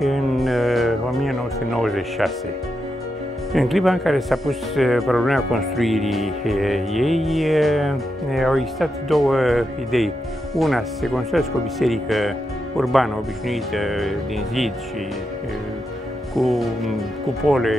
în 1996. În clipa în care s-a pus problema construirii ei, au existat două idei. Una, să se construiască o biserică urbană, obișnuită, din zid și cu cupole,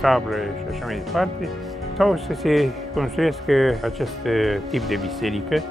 tablă și așa mai departe, sau să se construiască acest tip de biserică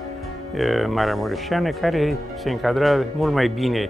maramureșeană care se încadra mult mai bine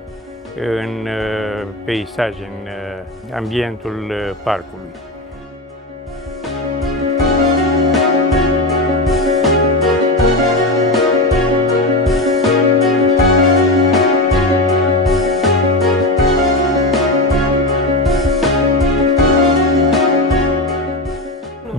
în peisaj, în ambientul parcului.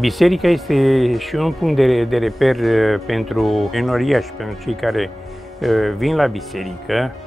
Biserica este și un punct de, de reper uh, pentru enoriași, pentru cei care uh, vin la biserică, uh,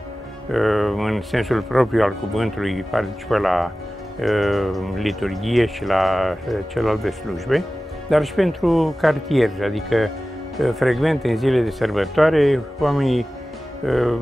în sensul propriu al cuvântului, participă la liturghie și la celelalte slujbe, dar și pentru cartier, adică frecvent în zile de sărbătoare, oamenii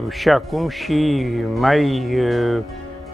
și acum și mai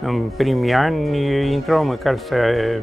în primii ani intrau măcar să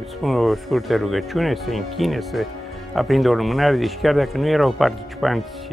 spună o scurtă rugăciune, să închine, să aprindă o lumânare, deci chiar dacă nu erau participanți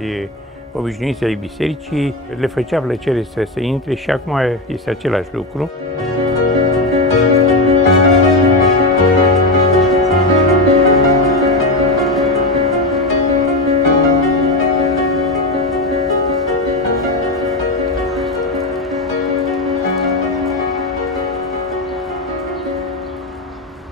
obișnuiți ai bisericii, le făcea plăcere să se intre și acum este același lucru.